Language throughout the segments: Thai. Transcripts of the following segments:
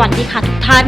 วัสดีค่ะทุกท่าน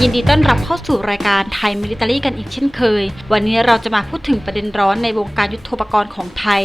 ยินดีต้อนรับเข้าสู่รายการไทยมิลิ t ารีกันอีกเช่นเคย วันนี้เราจะมาพูดถึงประเด็นร้อนในวงการยุทโธปกรณ์ของไทย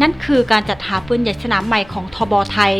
นั่นคือการจัดหาปืนใหญ่สนามใหม่ของทบไทย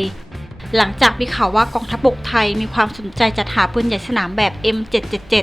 หลังจากมีข่าวว่ากองทัพบกไทยมีความสนใจจัดหาปืนใหญ่สนามแบบ M777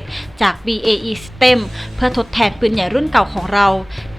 จาก BAE System เพื่อทดแทนปืนใหญ่รุ่นเก่าของเรา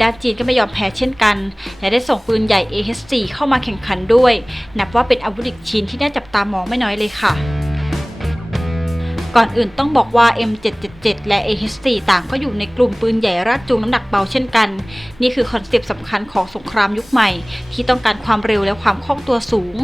ด้านจีนก็ไม่ยอมแพ้เช่นกัน และได้ส่งปืนใหญ่ AH4 เข้ามาแข่งขันด้วย นับว่าเป็นอาวุธอีกชิ้นที่น่าจับตามองไม่น้อยเลยค่ะ ก่อนอื่นต้องบอกว่า M777 และ AH4 ต่างก็อยู่ในกลุ่มปืนใหญ่รากจูงน้ำหนักเบาเช่นกัน นี่คือคอนเซปต์สำคัญของสงครามยุคใหม่ ที่ต้องการความเร็วและความคล่องตัวสูง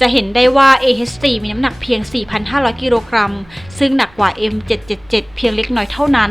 จะเห็นได้ว่า AH4 มีน้ำหนักเพียง 4,500 กิโลกรัม ซึ่งหนักกว่า M777 เพียงเล็กน้อยเท่านั้น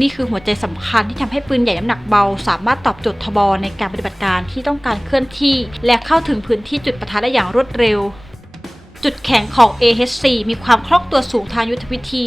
นี่คือหัวใจสำคัญที่ทำให้ปืนใหญ่น้ำหนักเบา สามารถตอบโจทย์ทบในการปฏิบัติการที่ต้องการเคลื่อนที่ และเข้าถึงพื้นที่จุดปะทะได้อย่างรวดเร็ว จุดแข็งของ AH4 มีความคล่องตัวสูงทางยุทธวิธี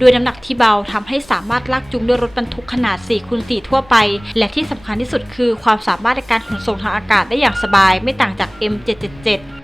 ด้วยน้ำหนักที่เบาทำให้สามารถลากจูงด้วยรถบรรทุกขนาด4คูณ4ทั่วไป และที่สำคัญที่สุดคือความสามารถในการขนส่งทางอากาศได้อย่างสบาย ไม่ต่างจาก M777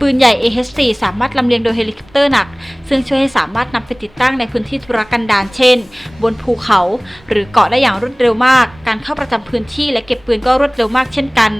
ปืนใหญ่ AH4 สามารถลำเลียงโดยเฮลิคอปเตอร์หนัก ซึ่งช่วยให้สามารถนำไปติดตั้งในพื้นที่ธุรกันดารเช่น บนภูเขา หรือเกาะได้อย่างรวดเร็วมาก การเข้าประจำพื้นที่และเก็บปืนก็รวดเร็วมากเช่นกัน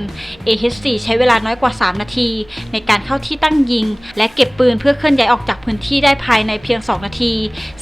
AH4 ใช้เวลาน้อยกว่า 3 นาที ในการเข้าที่ตั้งยิง และเก็บปืนเพื่อเคลื่อนย้ายออกจากพื้นที่ได้ภายในเพียง 2 นาที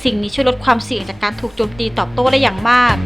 สิ่งนี้ช่วยลดความเสี่ยงจากการถูกโจมตีตอบโต้ได้อย่างมาก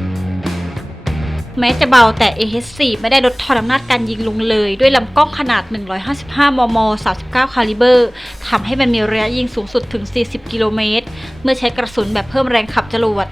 แม้จะเบาแต่ AH4 ไม่ได้ลดทอนอำนาจการยิงลงเลย ด้วยลำกล้องขนาด 155 มม 39 คาลิเบอร์ทำให้มันมีระยะยิงสูงสุดถึง 40 กิโลเมตร เมื่อใช้กระสุนแบบเพิ่มแรงขับจรวด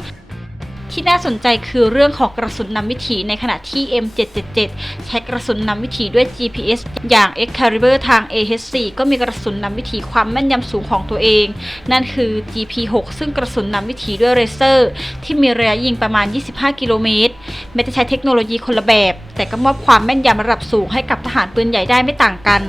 ที่น่าสนใจคือเรื่องของกระสุนนำวิถีในขณะที่ M777 ใช้กระสุนนำวิถีด้วย GPS อย่าง Excalibur ทาง AH4 ก็มีกระสุนนำวิถีความแม่นยำสูงของตัวเอง นั่นคือ GP6 ซึ่งกระสุนนำวิถีด้วยเรเซอร์ที่มีระยะยิงประมาณ 25 กิโลเมตรแม้จะใช้เทคโนโลยีคนละแบบ แต่ก็มอบความแม่นยำระดับสูงให้กับทหารปืนใหญ่ได้ไม่ต่างกัน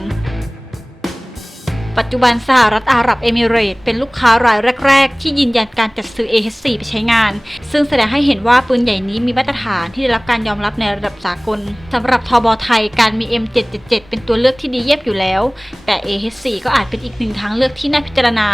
ปัจจุบันสหรัฐอาหรับเอมิเรตเป็นลูกค้ารายแรก ๆ ที่ยืนยันการจัดซื้อ AH4 ไปใช้งาน ซึ่งแสดงให้เห็นว่าปืนใหญ่นี้มีมาตรฐานที่ได้รับการยอมรับในระดับสากลสำหรับทบไทยการมี M777 เป็นตัวเลือกที่ดีเยี่ยมอยู่แล้ว แต่ AH4 ก็อาจเป็นอีกหนึ่งทางเลือกที่น่าพิจารณา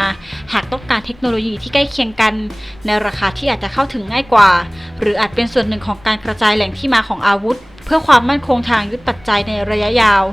หากต้องการเทคโนโลยีที่ใกล้เคียงกัน ในราคาที่อาจจะเข้าถึงง่ายกว่า หรืออาจเป็นส่วนหนึ่งของการกระจายแหล่งที่มาของอาวุธ เพื่อความมั่นคงทางยุทธปัจจัยในระยะยาว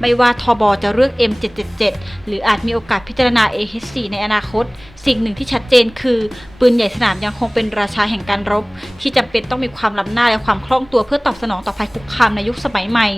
ไม่ว่าทบจะเลือก M777 หรืออาจมีโอกาสพิจารณา AH4 ในอนาคต สิ่งหนึ่งที่ชัดเจนคือ ปืนใหญ่สนามยังคงเป็นราชาแห่งการรบ ที่จำเป็นต้องมีความล้ำหน้าและความคล่องตัวเพื่อตอบสนองต่อภัยคุกคามในยุคสมัยใหม่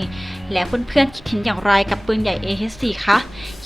และเพื่อนๆคิดเห็นอย่างไรกับปืนใหญ่ AH4 คะ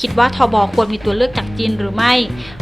คิดว่าทบควรมีตัวเลือกจากจีนหรือไม่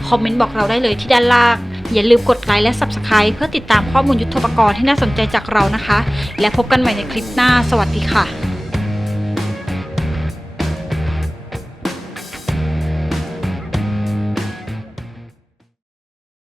คอมเมนต์บอกเราได้เลยที่ด้านล่างอย่าลืมกดไลค์และ Subscribe เพื่อติดตามข้อมูลยุทธปกรณ์ที่น่าสนใจจากเรานะคะ และพบกันใหม่ในคลิปหน้า สวัสดีค่ะ